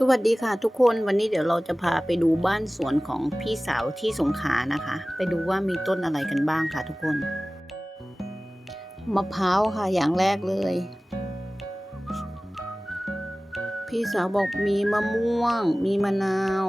สวัสดีค่ะทุกคนวันนี้เดี๋ยวเราจะพาไปดูบ้านสวนของพี่สาวที่สงขลานะคะ ไปดูว่ามีต้นอะไรกันบ้างค่ะทุกคน มะพร้าวค่ะอย่างแรกเลย พี่สาวบอกมีมะม่วง มีมะนาว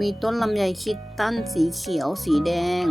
มีต้นลำไยคิดตั้นสีเขียวสีแดง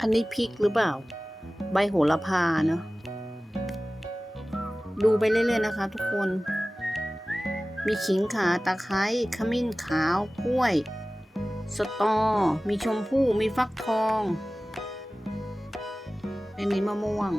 อันนี้พริกหรือเปล่า ใบโหระพาเนาะดูไปเรื่อยๆนะคะทุกคน มีขิงขาตะไคร้ขมิ้นขาวกล้วย สตอ มีชมพู่ มีฟักทองอันนี้มะม่วง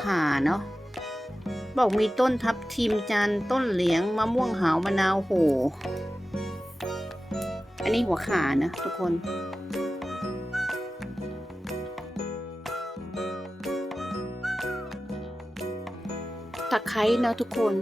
ขาเนาะบอกมีต้นทับทิมจันต้นเหลียงมะม่วงหาวมะนาวโห อันนี้หัวขานะทุกคนตะไคร้นะทุกคน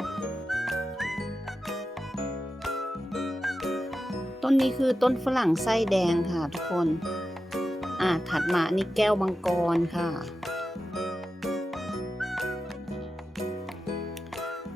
ต้นนี้คือต้นฝรั่งไส้แดงค่ะทุกคน อ่าถัดมาอันนี่แก้วมังกรค่ะ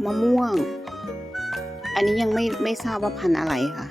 มะม่วง อันนี้ยังไม่ไม่ทราบว่าพันธุ์อะไรค่ะ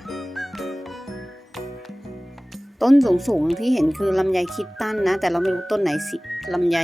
ต้นสูงๆที่เห็นคือลำไยคิดตั้นนะ แต่เราไม่รู้ต้นไหนสีลำไย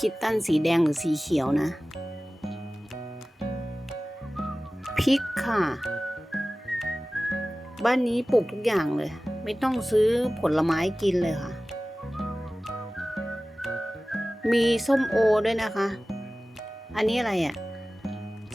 คิดตั้นสีแดงหรือสีเขียวนะ พริกค่ะ บ้านนี้ปลูกทุกอย่างเลย ไม่ต้องซื้อผลไม้กินเลยค่ะ มีส้มโอด้วยนะคะ อันนี้อะไรอะ่ะ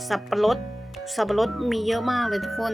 สับปะรด สับปะรดมีเยอะมากเลยทุกคน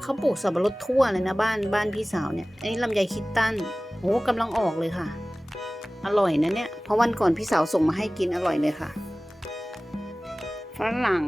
เขาปลูกสับปะรดทั่วเลยนะบ้านบ้านพี่สาวเนี่ย อันนี้ลำไยคิดตันโอ้กำลังออกเลยค่ะ อร่อยนะเนี่ย เพราะวันก่อนพี่สาวส่งมาให้กินอร่อยเลยค่ะ ฝรั่ง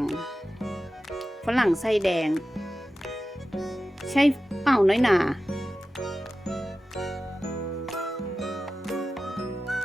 ฝรั่งไส้แดง ใช่เปล่าน้อยหนา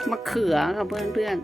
มะเขือค่ะเพื่อนเพื่อน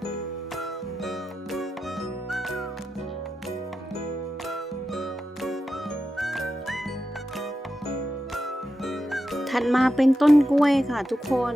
ถัดมาเป็นต้นกล้วยค่ะทุกคน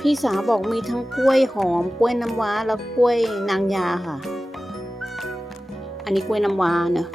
พี่สาวบอกมีทั้งกล้วยหอมกล้วยน้ำว้าแล้วกล้วยนางยาค่ะ อันนี้กล้วยน้ำว้าเนอะ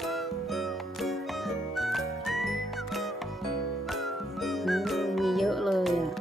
มีเยอะเลยอะ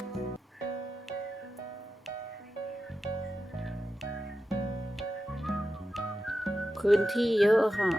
พื้นที่เยอะค่ะ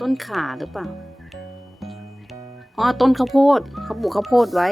ต้นขาหรือเปล่า อ๋อ ต้นข้าวโพดเขาปลูกข้าวโพดไว้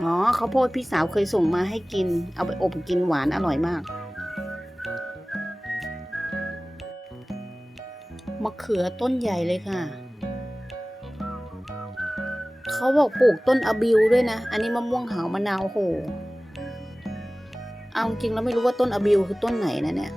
อ๋อ ข้าวโพดพี่สาวเคยส่งมาให้กิน เอาไปอบกินหวานอร่อยมากมะเขือต้นใหญ่เลยค่ะ เขาบอกปลูกต้นอะบิวด้วยนะ อันนี้มะม่วงหาวมะนาวโห เอาจริงแล้วไม่รู้ว่าต้นอะบิวคือต้นไหนนะเนี่ย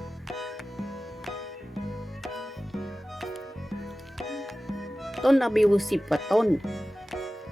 ต้นอะบิวสิบกว่าต้น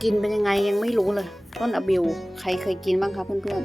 กินเป็นยังไงยังไม่รู้เลย ต้นอะบิว ใครเคยกินบ้างคะเพื่อน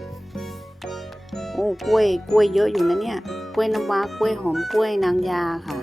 ๆ โอ้กล้วยกล้วยเยอะอยู่นะเนี่ย กล้วยน้ำว้ากล้วยหอมกล้วยนางยาค่ะ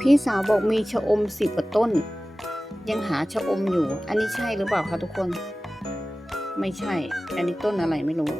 พี่สาวบอกมีชะอมสิบกว่าต้น ยังหาชะอมอยู่ อันนี้ใช่หรือเปล่าคะทุกคน ไม่ใช่ อันนี้ต้นอะไรไม่รู้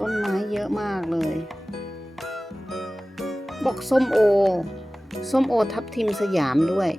ต้นไม้เยอะมากเลย บอกส้มโอ ส้มโอทับทิมสยามด้วย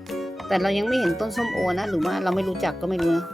แต่เรายังไม่เห็นต้นส้มโอนะ หรือว่าเราไม่รู้จักก็ไม่รู้นะ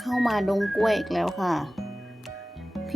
เข้ามาดงกล้วยอีกแล้วค่ะ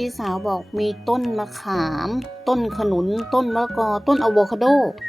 พี่สาวบอกมีต้นมะขาม ต้นขนุน ต้นมะละกอ ต้นอะโวคาโด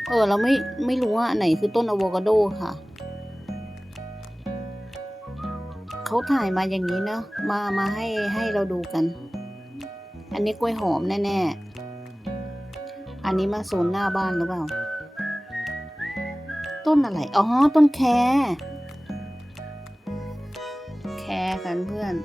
เออ เราไม่ไม่รู้ว่าอันไหนคือต้นอะโวคาโดค่ะ เขาถ่ายมาอย่างนี้เนอะมามาให้ให้เราดูกัน อันนี้กล้วยหอมแน่ๆ อันนี้มาโซนหน้าบ้านหรือเปล่า ต้นอะไร อ๋อ ต้นแค แคกันเพื่อน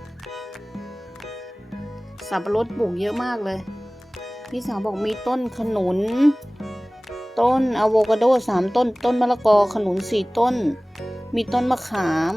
สับปะรดปลูกเยอะมากเลย พี่สาวบอกมีต้นขนุน ต้นอะโวคาโดสามต้น ต้นมะละกอขนุนสี่ต้น มีต้นมะขาม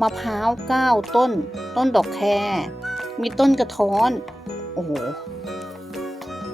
มะพร้าวเก้าต้น ต้นดอกแครมีต้นกระท้อน โอ้โห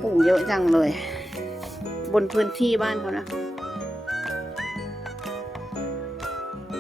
ปลูกเยอะจังเลย บนพื้นที่บ้านเขานะ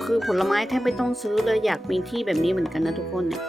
คือผลไม้แทบไม่ต้องซื้อเลยอยากมีที่แบบนี้เหมือนกันนะทุกคนเนี่ย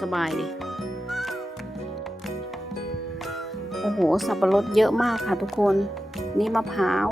สบายดี อ้โห สับปะรดเยอะมากค่ะทุกคน นี่มะพร้าว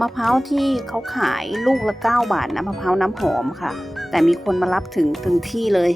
มะพร้าวที่เขาขายลูกละ 9 บาทนะมะพร้าวน้ำหอมค่ะ แต่มีคนมารับถึงถึงที่เลย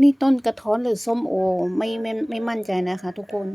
นี่ต้นกระท้อนหรือส้มโอไม่ไม่ไม่มั่นใจนะคะทุกคน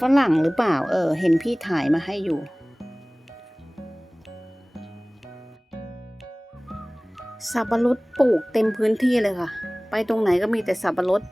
ฝรั่งหรือเปล่า เออ เห็นพี่ถ่ายมาให้อยู่ สับปะรดปลูกเต็มพื้นที่เลยค่ะ ไปตรงไหนก็มีแต่สับปะรด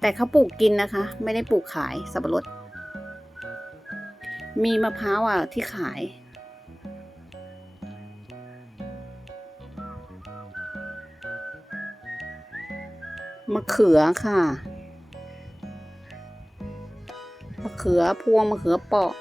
แต่เขาปลูกกินนะคะ ไม่ได้ปลูกขายสับปะรด มีมะพร้าวอะที่ขาย มะเขือค่ะ มะเขือพวงมะเขือเปาะ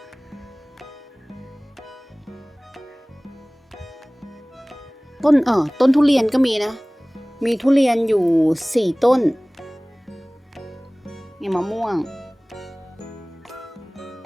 ต้นเออต้นทุเรียนก็มีนะ มีทุเรียนอยู่สี่ต้นนี่มะม่วง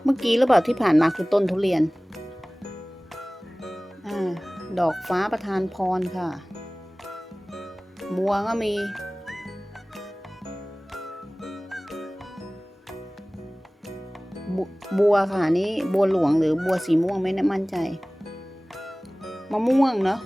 เมื่อกี้หรือเปล่าที่ผ่านมาคือต้นทุเรียนอดอกฟ้าประทานพรค่ะ บัวก็มีบบัวค่ะนี่บัวหลวงหรือบัวสีม่วงไม่แน่มั่นใจ มะม่วงเนาะ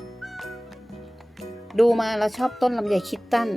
ดูมาเราชอบต้นลำไยคิดตัน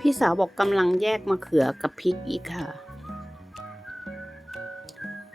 พี่สาวบอกกำลังแยกมะเขือกับพริกอีกค่ะ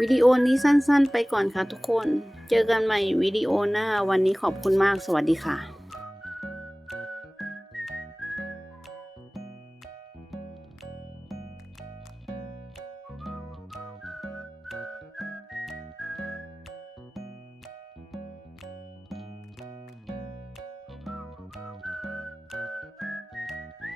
วิดีโอนี้สั้นๆไปก่อนค่ะทุกคน เจอกันใหม่วิดีโอหน้าวันนี้ขอบคุณมากสวัสดีค่ะ